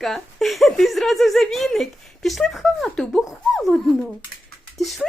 Лужечка, ти зразу за віник. Пішли в хату, бо холодно. Пішли?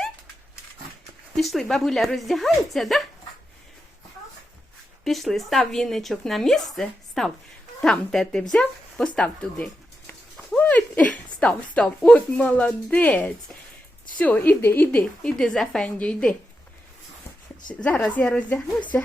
Пішли, бабуля роздягається, да? Пішли, став віничок на місце, став там, де ти взяв, постав туди. От, став, став, от молодець. Все, іди, іди, іди за Фендю, іди. Зараз я роздягнуся.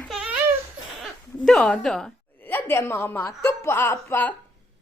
Да, да. А де мама? То папа.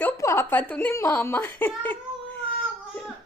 То папа, то не мама.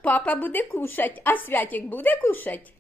Папа буде кушать, а святик буде кушать?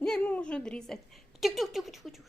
Я йому можу. Тюк-тюк-тюк-тюк.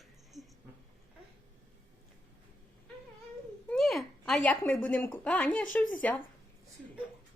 Ні, а як ми будемо ку- А, ні, щось взяв.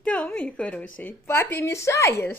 То мій хороший. Папі мішаєш?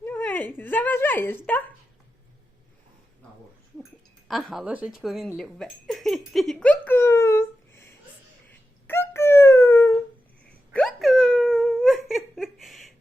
Ой, заважаєш, так? Да? На. Ага, ложечку він любить. Ку-ку!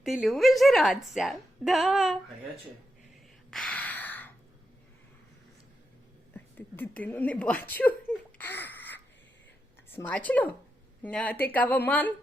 Ти любиш гратися? Да. Гаряче? Дитину не бачу. Смачно? А ти кавоман,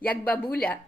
як бабуля.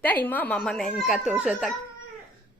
Та й мама маленька теж так.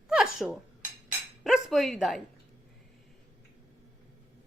А що? Розповідай.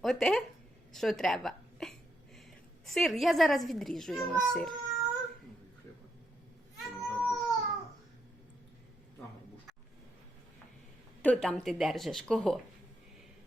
Оте, що треба. Сир, я зараз відріжу йому сир. Ну, і хліба. Це на гарбушку. На гарбушку. То там ти держиш кого?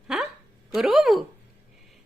Га? Корову?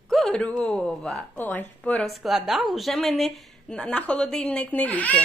Корова. Ой, порозкладав, уже ми не, на, холодильник не ліки.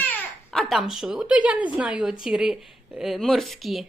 А там що? То я не знаю оці ри, е, морські.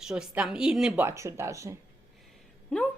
Щось там і не бачу даже. Ну,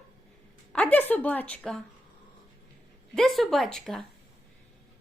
а де собачка? Де собачка?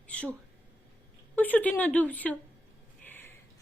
Що? Ось ти надувся?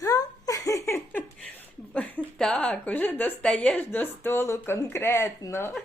Га? Так, уже достаєш до столу конкретно.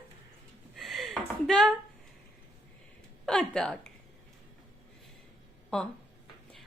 Да? Отак. О.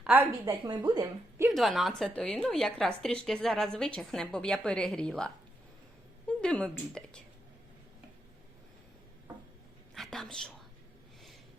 А обідать ми будемо пів дванадцятої. Ну, якраз трішки зараз вичихне, бо я перегріла. Йдемо обідать. А там що?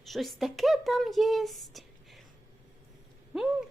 Щось таке там є.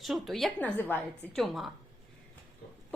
Що то, як називається? Тьома.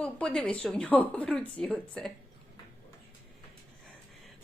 По- Подивись, що в нього в руці оце.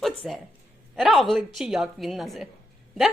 Оце. Равлик чи як він називає. Да?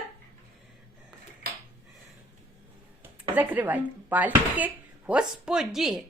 Закривай пальчики. Господі!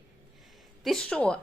Ти що?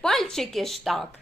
Пальчики ж так.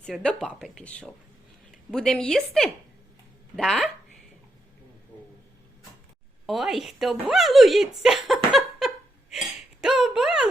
Все, до папи пішов. Будемо їсти? Да? Ой, хто балується?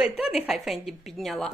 Балує, то нехай Фенді підняла.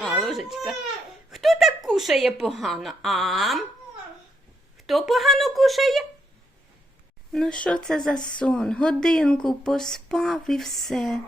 А, ложечка. Хто так кушає погано? Ам? Хто погано кушає? Ну, що це за сон? Годинку поспав і все.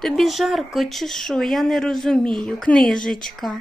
Тобі жарко чи що? Я не розумію. Книжечка.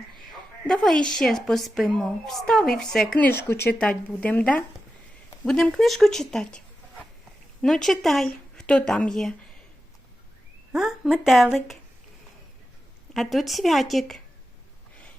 Давай іще поспимо. Встав і все, книжку читати будемо, да? Будемо книжку читати? Ну, читай, хто там є. А, метелик. А тут святик.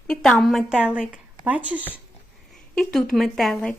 І там метелик. Бачиш? І тут метелик.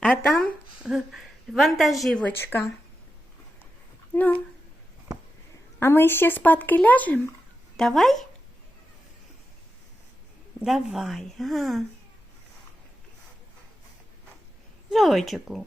А там е, вантажівочка. Ну, а ми ще спадки ляжемо? Давай? Давай, ага. Зайчику.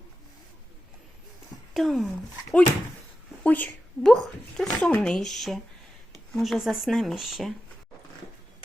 Так. Ой, ой, бух, ти сонний ще. Може, заснемо іще.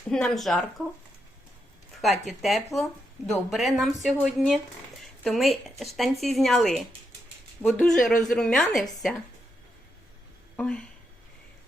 Нам жарко, в хаті тепло, добре нам сьогодні. То ми штанці зняли, бо дуже розрумянився. Ой,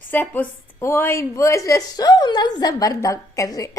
все пос... Ой, Боже, що у нас за бардак, кажи.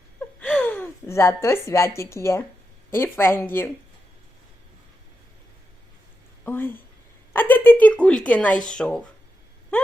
Зато святик є. І Фенді. Ой, а де ти ті кульки знайшов? А?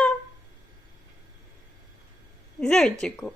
Зайчику.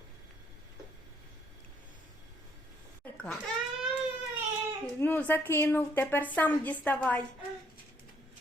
Ну, закинув, тепер сам діставай.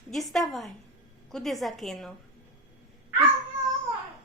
Діставай. Куди закинув?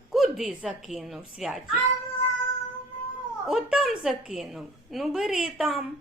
Куди закинув, святі? От там закинув. Ну, бери там.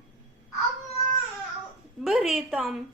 Бери там.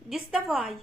Діставай.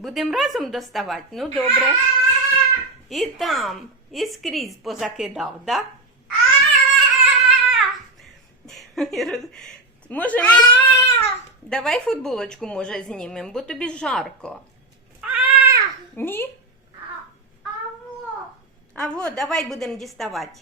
Будемо разом доставати? Ну, добре. І там, і скрізь позакидав, так? Да? Може, ми... Давай футболочку, може, знімемо, бо тобі жарко. Ні? А во, давай будемо діставати.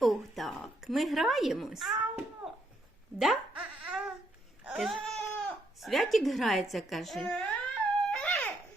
О, так, ми граємось. Да? Кажи. Святік грається, каже.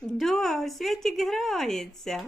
Да, Святік грається.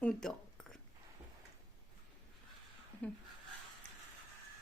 Отак.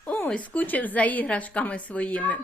Ой, скучив за іграшками своїми.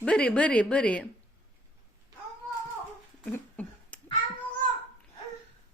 Бери, бери, бери.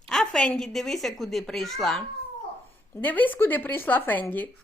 А Фенді, дивися, куди прийшла. Дивись, куди прийшла Фенді.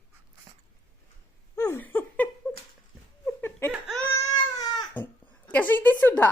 Кажи, йди сюди.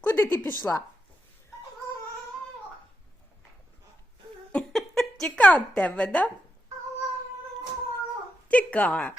Куди ти пішла? Тіка від тебе, да? Тікає.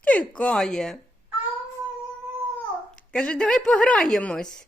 Тікає. Каже, давай пограємось.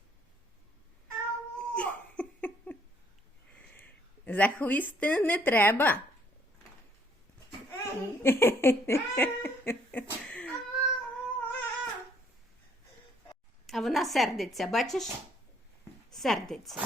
За хвіст не треба. А вона сердиться, бачиш? Сердиться.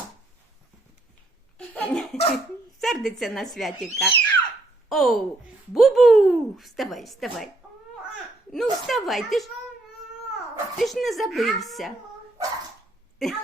Сердиться на святіка. Оу, бубу! Вставай, вставай. Ну, вставай, ти ж, ти ж не забився.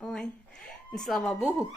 Ой, слава Богу,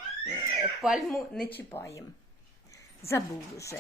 пальму не чіпаємо. Забув уже.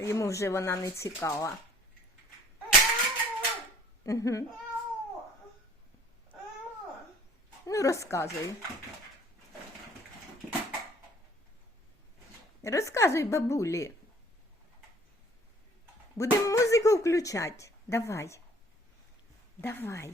Йому вже вона не цікава. Угу. Ну, розказуй. Розказуй, бабулі. Будемо музику включати. Давай. Давай.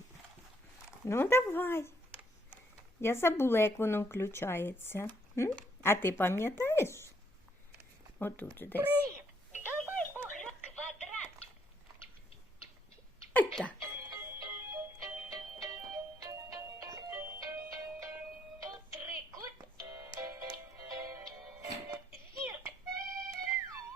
Ну, давай. Я забула, як воно включається. М? А ти пам'ятаєш? Отут десь. Ай так.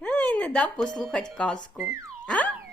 Ай, не дав послухати казку. А?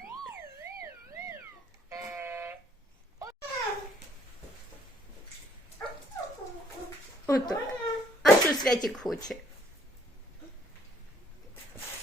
Отак. А що Святік хоче?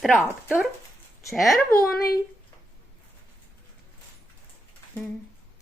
Трактор червоний.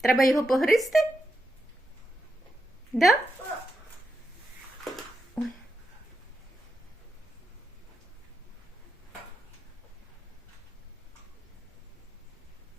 Треба його погризти? Да?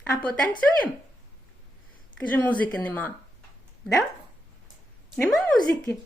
А потанцюємо? Каже, музики нема. Да? Нема музики?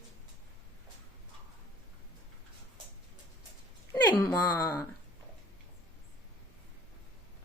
Нема.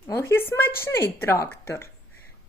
Ох і смачний трактор.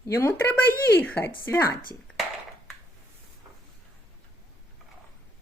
Йому треба їхати, святік.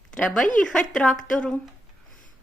Треба їхати трактору.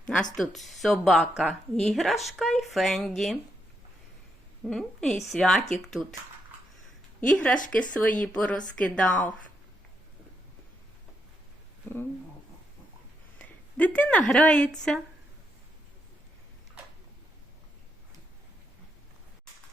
Нас тут собака, іграшка і Фенді. І святік тут. Іграшки свої порозкидав. Дитина грається.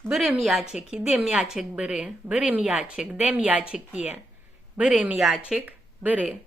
Бери м'ячик, іди м'ячик бери. Бери м'ячик. Де м'ячик є? Бери м'ячик, бери.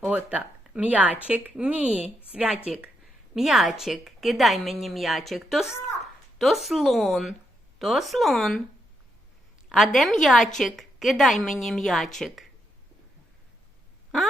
Отак. М'ячик. Ні, святік. М'ячик. Кидай мені м'ячик. То, то слон. То слон. А де м'ячик? Кидай мені м'ячик. А?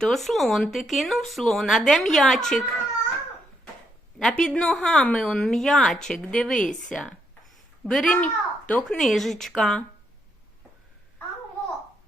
То слон, ти кинув слон. А де м'ячик? А під ногами он м'ячик, дивися. Бери м'я... То книжечка.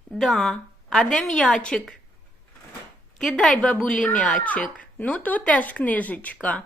Да. А де м'ячик? Кидай бабулі м'ячик. Ну, то теж книжечка.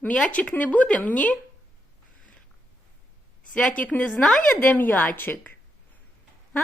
М'ячик не будем, ні? Святік не знає, де м'ячик? А?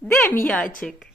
Де м'ячик?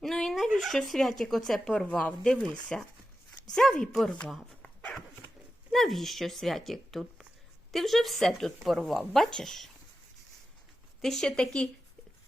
Ну і навіщо Святік оце порвав? Дивися. Взяв і порвав. Навіщо Святік тут? Ти вже все тут порвав, бачиш? Ти ще такі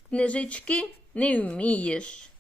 книжечки не вмієш.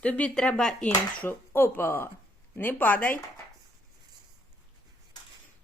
Тобі треба іншу. Опа, не падай.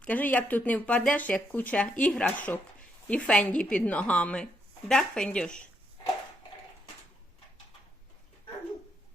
Кажи, як тут не впадеш, як куча іграшок і фенді під ногами. Да, Фендюш?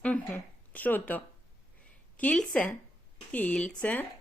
Угу. Що то? Кільце? Кільце.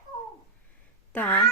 Так.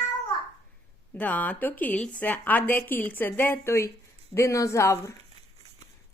Да, то кільце. А де кільце? Де той динозавр?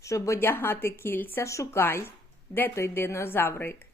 Щоб одягати кільця, шукай. Де той динозаврик?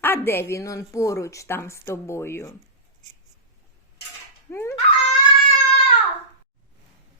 А де він он поруч там з тобою?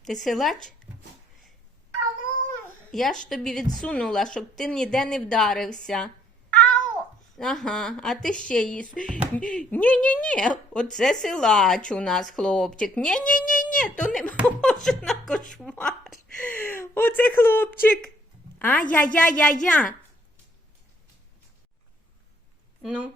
Ти силач? Я ж тобі відсунула, щоб ти ніде не вдарився. Ага, а ти ще їсть. Ні-ні-ні, оце силач у нас хлопчик. Ні-ні-ні-ні, то не може на кошмар. Оце хлопчик. А-я-я-я-я. Ну,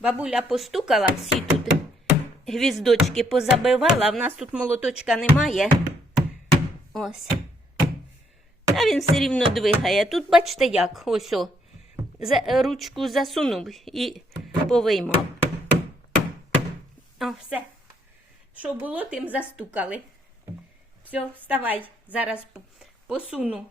бабуля постукала, всі тут гвіздочки позабивала, в нас тут молоточка немає. Ось. А він все рівно двигає. Тут бачите як, ось о. За, ручку засунув і повиймав. О, все. Що було, тим застукали. Все, вставай, зараз посуну.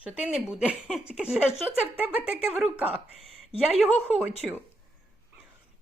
Що ти не буде. Каже, що це в тебе таке в руках? Я його хочу.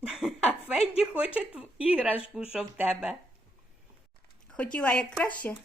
А Фенді хоче іграшку, що в тебе. Хотіла як краще,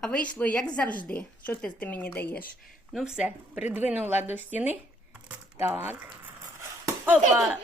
а вийшло як завжди. Що ти, ти мені даєш? Ну все, придвинула до стіни. Так. Опа.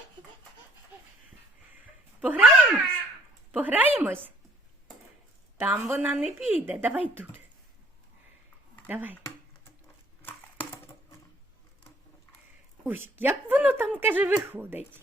Пограємось? Пограємось? Там вона не піде. Давай тут. Давай. Ой, як воно там, каже, виходить?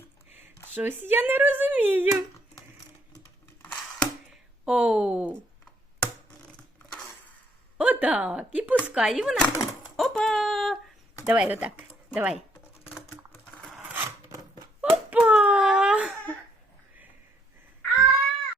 Щось я не розумію. Оу. Отак. І пускай, і вона. Опа! Давай отак. Давай.